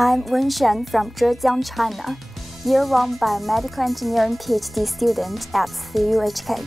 I'm Wen Xuan from Zhejiang, China, year one biomedical engineering PhD student at CUHK.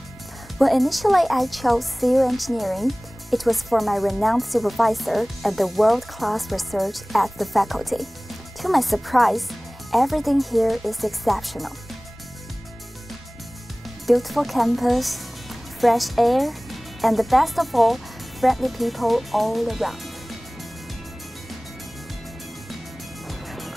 When initially I chose CU engineering, it was for my renowned supervisor and the world-class research at the faculty. To my surprise, everything here is exceptional. Beautiful campus, fresh air, and the best of all, friendly people all around.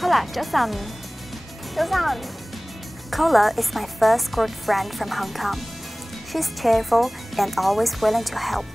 Hola, Joseon. Joseon. Kola is my first good friend from Hong Kong. She's cheerful and always willing to help.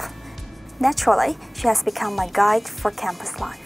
Naturally, she has become my guide for campus life.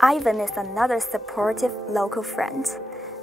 Ivan is another supportive local friend.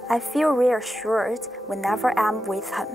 I feel reassured whenever I'm with him.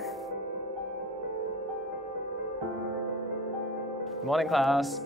Morning, class.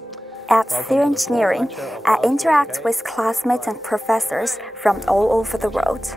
At CU Engineering, I interact with classmates and professors from all over the world.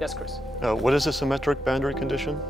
Yes, Chris. Uh, what is a symmetric boundary condition?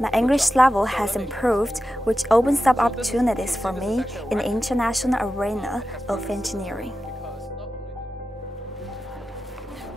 My English level has improved, which opens up opportunities for me in the international arena of engineering.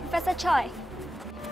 Professor Choi.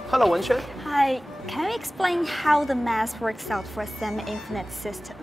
Hello, Wenxuan. Hi. Can you explain how the math works out for a semi-infinite system?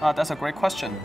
Uh, that's a great question.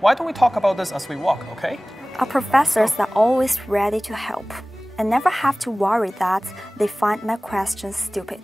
Why don't we talk about this as we walk, okay? Our professors are always ready to help. I never have to worry that they find my questions stupid.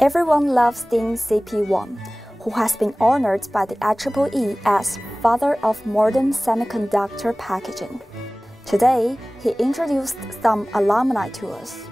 Everyone loves Dean CP Wong, who has been honored by the IEEE as Father of Modern Semiconductor Packaging. Today, he introduced some alumni to us.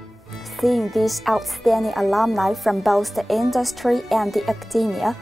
Seeing these outstanding alumni from both the industry and the academia,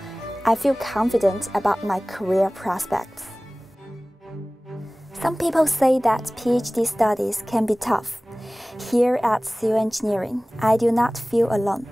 I feel confident about my career prospects. Some people say that PhD studies can be tough. Here at CU Engineering, I do not feel alone.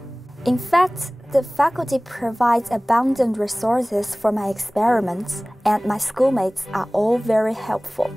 In fact, the faculty provides abundant resources for my experiments, and my schoolmates are all very helpful.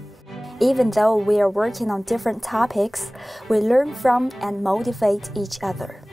Even though we are working on different topics, we learn from and motivate each other.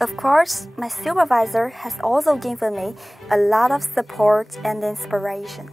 Of course, my supervisor has also given me a lot of support and inspiration.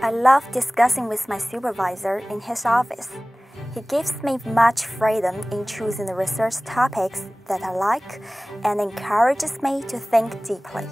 I love discussing with my supervisor in his office. He gives me much freedom in choosing the research topics that I like and encourages me to think deeply.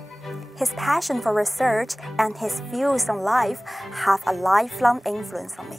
His passion for research and his views on life have a lifelong influence on me.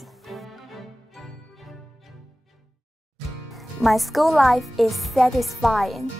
My school life is satisfying.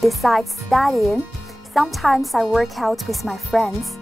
Besides studying, sometimes I work out with my friends.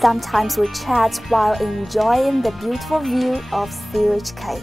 Sometimes we chat while enjoying the beautiful view of CUHK.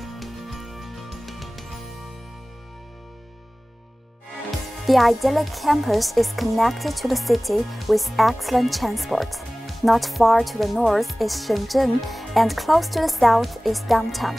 The idyllic campus is connected to the city with excellent transport. Not far to the north is Shenzhen, and close to the south is downtown.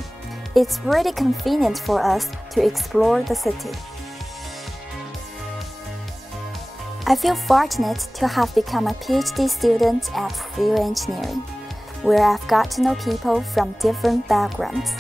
It's really convenient for us to explore the city. I feel fortunate to have become a PhD student at CU Engineering, where I've got to know people from different backgrounds.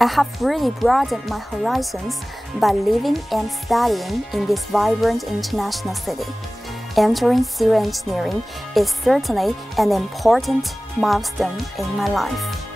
I have really broadened my horizons by living and studying in this vibrant international city. Entering CU Engineering is certainly an important milestone in my life.